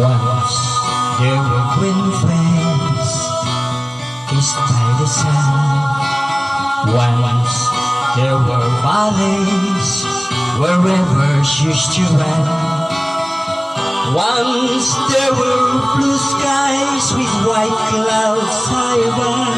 Once there were twin friends kissed by the sun. Once there were valleys where rivers used to run. Once there were blue skies with white clouds high above.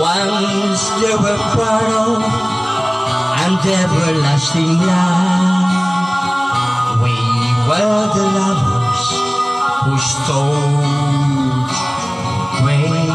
Once there were quarrel and everlasting love. Stole Greenville.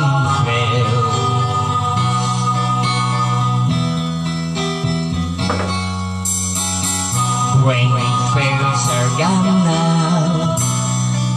Greenfields are gone now,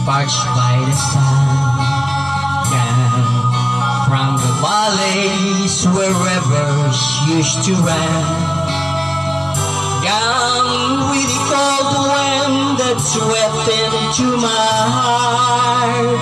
parched by the sun. Gone from the valleys where rivers used to run. Gone with the cold wind that swept into my heart.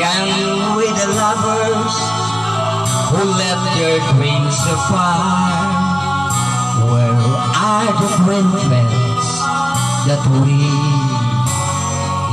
Gone with the lovers who left their dreams afar. Where are the greenfields that we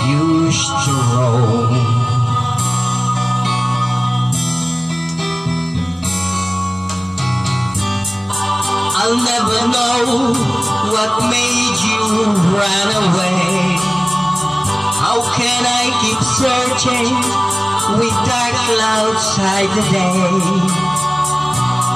used to roam? I'll never know what made you run away. How can I keep searching with dark clouds hide the day?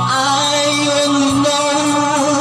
I only know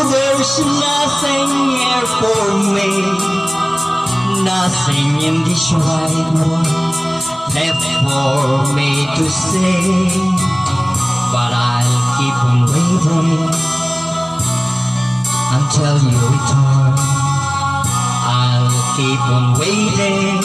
there's nothing here for me, nothing in this wide world left for me to say. But I'll keep on waiting until you return. Keep on waiting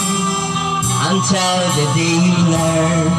until the day you learn.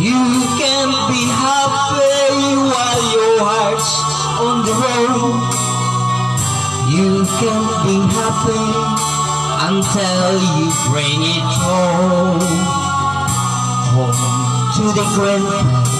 You can be happy while your heart's on the road. You can be happy until you bring it home. Home to the grandparents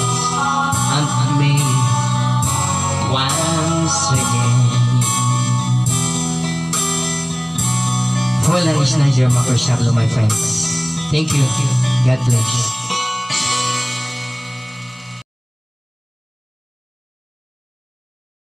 and me once again. Nice Nigeria Makoshablo, my friends. Thank you. God bless you.